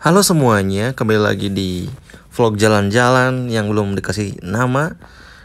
Halo semuanya, kembali lagi di vlog jalan-jalan yang belum dikasih nama.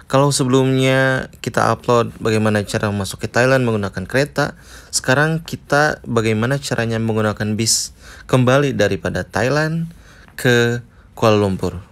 Kalau sebelumnya kita upload bagaimana cara masuk ke Thailand menggunakan kereta, sekarang kita bagaimana caranya menggunakan bis kembali daripada Thailand ke Kuala Lumpur.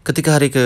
Ketika hari ke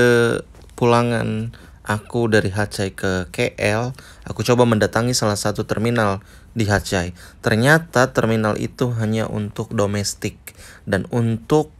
pulangan aku dari Hacai ke KL, aku coba mendatangi salah satu terminal di Hacai. Ternyata terminal itu hanya untuk domestik dan untuk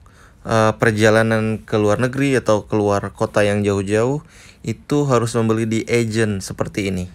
uh, perjalanan ke luar negeri atau keluar kota yang jauh-jauh itu harus membeli di agent seperti ini.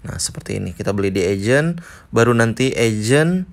Nah, seperti ini. Kita beli di agent, baru nanti agent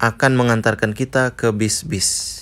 akan mengantarkan kita ke bis-bis.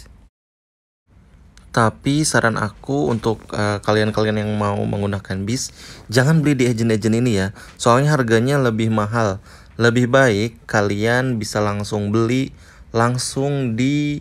Tapi saran aku untuk eh, kalian-kalian yang mau menggunakan bis, jangan beli di agent-agent ini ya. Soalnya harganya lebih mahal. Lebih baik kalian bisa langsung beli langsung di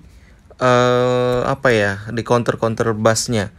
uh, apa ya, di counter-counter busnya.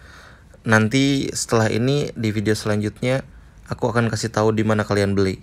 Nanti setelah ini di video selanjutnya aku akan kasih tahu di mana kalian beli.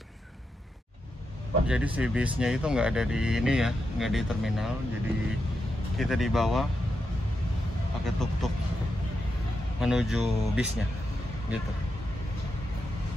Jadi si bisnya itu nggak ada di ini ya, nggak di terminal. Jadi kita di bawah pakai tuk-tuk menuju bisnya gitu.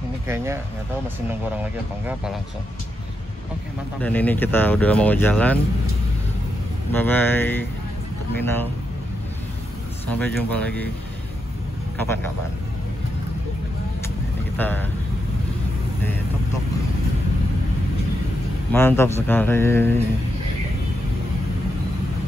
Ini kayaknya nggak tahu masih nunggu orang lagi apa enggak apa langsung. Oke mantap. Dan ini kita udah mau jalan. Bye bye terminal. Sampai jumpa lagi. Kapan-kapan. Ini kita di tuk-tuk. Mantap sekali.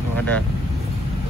Tuh ada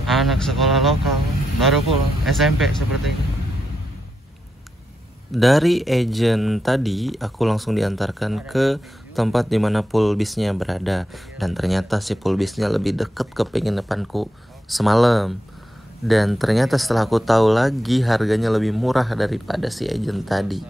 anak sekolah lokal baru pulang SMP seperti ini dari agent tadi aku langsung diantarkan ke tempat di mana pool bisnya berada. Dan ternyata si pool bisnya lebih deket ke penginapanku semalam. Dan ternyata setelah aku tahu lagi harganya lebih murah daripada si agent tadi.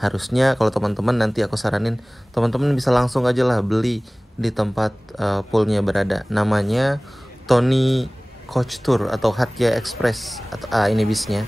Harusnya kalau teman-teman nanti aku saranin teman-teman bisa langsung aja lah beli di tempat uh, poolnya berada. Namanya Tony Coach Tour atau Hatya Express atau ah, ini bisnya.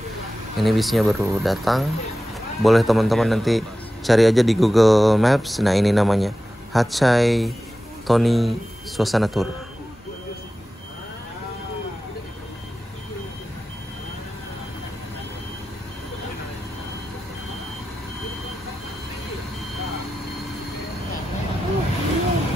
Ini bisnya baru datang. Boleh teman-teman nanti cari aja di Google Maps. Nah ini namanya. Hatchai Tony Suasana Tour.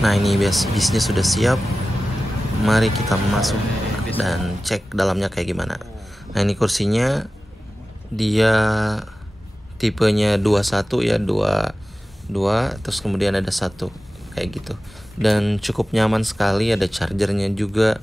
Nah ini bis bisnya sudah siap. Mari kita masuk dan cek dalamnya kayak gimana. Nah ini kursinya. Dia tipenya 21 ya 2 2 terus kemudian ada satu kayak gitu. Dan cukup nyaman sekali ada chargernya juga.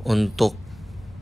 Untuk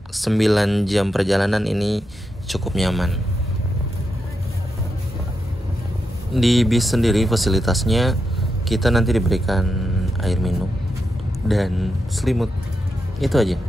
9 jam perjalanan ini cukup nyaman. Di bis sendiri fasilitasnya kita nanti diberikan air minum dan selimut. Itu aja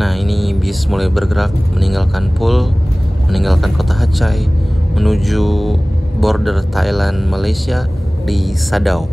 Nah ini bis mulai bergerak meninggalkan pool, meninggalkan kota Hacai, menuju border Thailand Malaysia di Sadao.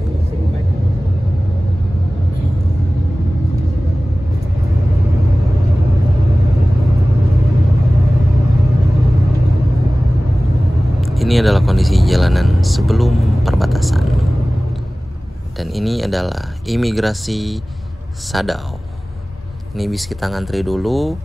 Ini adalah kondisi jalanan sebelum perbatasan. Dan ini adalah imigrasi Sadao ini bis kita ngantri dulu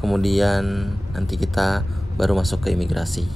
kemudian nanti kita baru masuk ke imigrasi.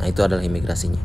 Nah itu adalah imigrasinya.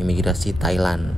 Imigrasi Thailand.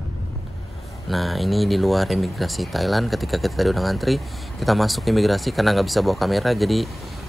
Nah ini di luar imigrasi Thailand ketika kita tadi udah ngantri kita masuk imigrasi karena nggak bisa bawa kamera jadi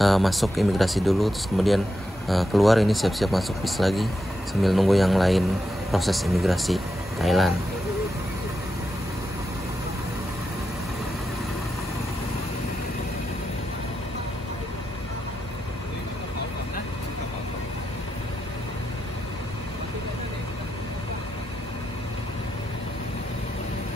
uh, masuk imigrasi dulu terus kemudian uh, keluar ini siap-siap masuk bis lagi sambil nunggu yang lain proses imigrasi Thailand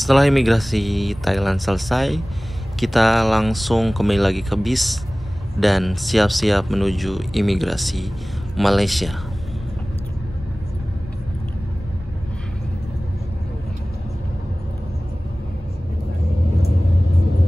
Setelah imigrasi Thailand selesai, kita langsung kembali lagi ke bis dan siap-siap menuju imigrasi Malaysia.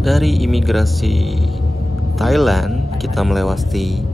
Dari imigrasi Thailand, kita melewati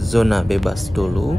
zona bebas dulu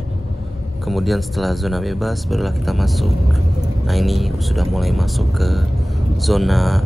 kemudian setelah zona bebas barulah kita masuk nah ini sudah mulai masuk ke zona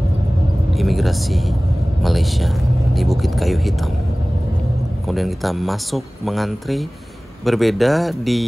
imigrasi Malaysia di Bukit Kayu Hitam kemudian kita masuk mengantri berbeda di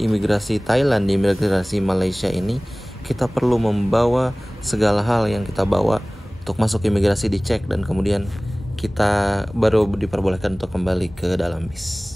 imigrasi Thailand di imigrasi Malaysia ini kita perlu membawa segala hal yang kita bawa untuk masuk imigrasi dicek dan kemudian kita baru diperbolehkan untuk kembali ke dalam bis.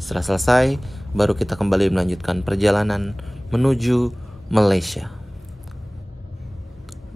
Setelah selesai, baru kita kembali melanjutkan perjalanan menuju Malaysia.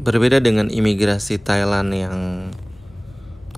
Berbeda dengan imigrasi Thailand yang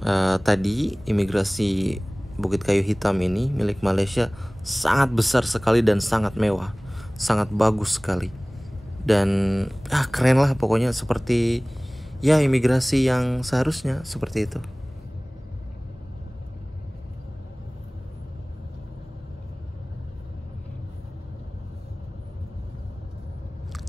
uh, tadi, imigrasi Bukit Kayu Hitam ini milik Malaysia sangat besar sekali dan sangat mewah, sangat bagus sekali. Dan ah keren lah pokoknya seperti ya imigrasi yang seharusnya seperti itu.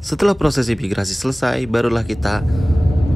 Setelah proses imigrasi selesai, barulah kita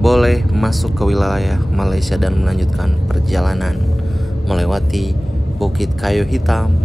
boleh masuk ke wilayah Malaysia dan melanjutkan perjalanan melewati Bukit Kayu Hitam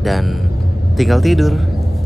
dan tinggal tidur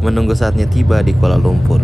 menunggu saatnya tiba di Kuala Lumpur.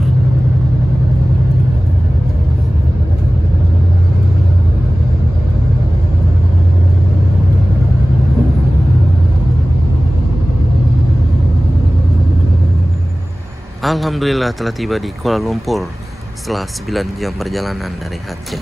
Alhamdulillah telah tiba di Kuala Lumpur setelah 9 jam perjalanan dari Hatja.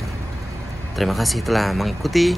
Terima kasih telah mengikuti.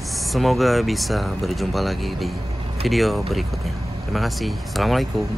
Semoga bisa berjumpa lagi di video berikutnya. Terima kasih. Assalamualaikum.